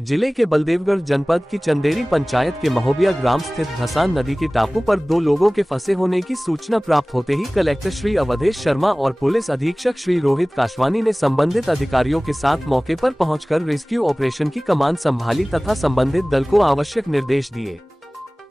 ज़िले के बलदेवगढ़ जनपद की चंदेरी पंचायत के महोबिया ग्राम स्थित धसान नदी के टापू पर दो लोगों के फंसे होने की सूचना प्राप्त होते ही कलेक्टर श्री अवधेश शर्मा और पुलिस अधीक्षक श्री रोहित काशवानी ने संबंधित अधिकारियों के साथ मौके पर पहुंचकर रेस्क्यू ऑपरेशन की कमान संभाली तथा संबंधित दल को आवश्यक निर्देश दिए।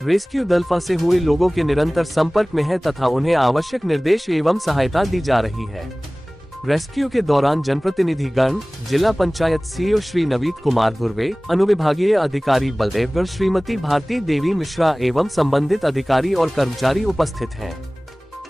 रेस्क्यू दल फंसे हुए लोगों के निरंतर संपर्क में है तथा उन्हें आवश्यक निर्देश एवं सहायता दी जा रही है। रेस्क्यू के दौरान जनप्रतिनिधि गण जिला पंचायत सीईओ श्री नवीद कुमार धुर्वे अनुविभागीय अधिकारी बलदेवगढ़ श्रीमती भारती देवी मिश्रा एवं संबंधित अधिकारी और कर्मचारी उपस्थित हैं।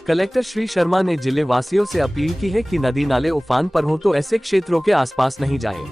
कलेक्टर श्री शर्मा ने ज़िले वासियों से अपील की है कि नदी नाले उफान पर हो तो ऐसे क्षेत्रों के आसपास नहीं जाएँ।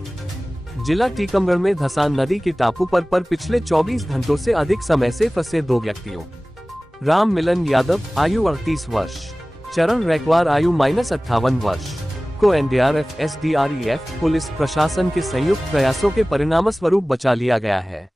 जिला टीकमगढ़ में धसान नदी के टापू पर पर पिछले 24 घंटों से अधिक समय से फंसे दो व्यक्तियों राम मिलन यादव, आयु अड़तीस वर्ष, चरण रैकवार, आयु माइनस अट्ठावन वर्ष को एनडीआरएफ, एसडीआरईएफ, पुलिस प्रशासन के संयुक्त प्रयासों के परिणाम स्वरूप बचा लिया गया है।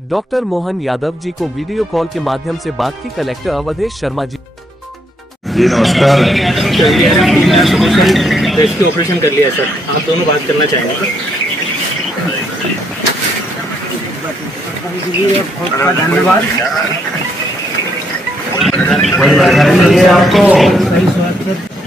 डॉक्टर मोहन यादव जी को वीडियो कॉल के माध्यम से बात की कलेक्टर अवधेश शर्मा जी। जी नमस्कार। रेस्क्यू ऑपरेशन कर लिया सर आप दोनों बात करना चाहेंगे सर धन्यवाद। कोई परेशानी नहीं है आपको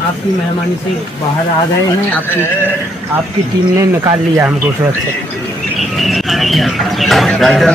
आपकी मेहमानी से बाहर आ गए हैं आपकी आपकी टीम ने निकाल लिया हमको सुरक्षित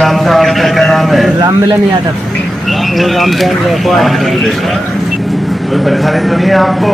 नाम क्या नाम है? राम मिलन यादव। वो रामचंद्र रेकॉर्ड कोई परेशानी तो नहीं है आपको?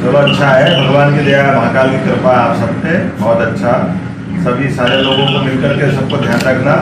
चलो अच्छा है भगवान की दया महाकाल की कृपा आप सब पे बहुत अच्छा। सभी सारे लोगों को मिलकर के सबको ध्यान रखना।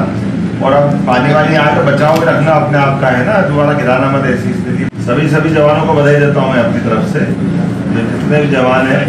और अब पानी वाली आए तो बचाव में रखना अपने आप का है ना दोबारा गिराना मत ऐसी स्थिति। सभी सभी जवानों को बधाई देता हूँ मैं अपनी तरफ़ से। जो जितने भी जवान हैं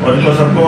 और उनको सबको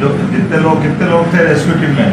जो जितने लोग कितने लोग थे रेस्क्यू टीम में?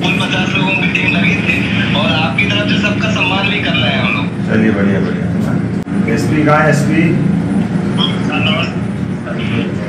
कुल पचास लोगों की टीम लगी थी और आपकी तरफ़ से सबका सम्मान भी कर रहे हैं चलिए बढ़िया बढ़िया। एस पी कहाँ एस पी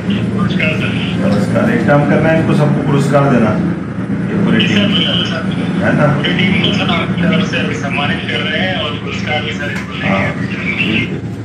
नमस्कार एक काम करना है इनको सबको पुरस्कार देना। ये पूरी टीम है ना? पूरी टीम को सम्मानित कर रहे हैं और पुरस्कार भी सर इसको हाँ।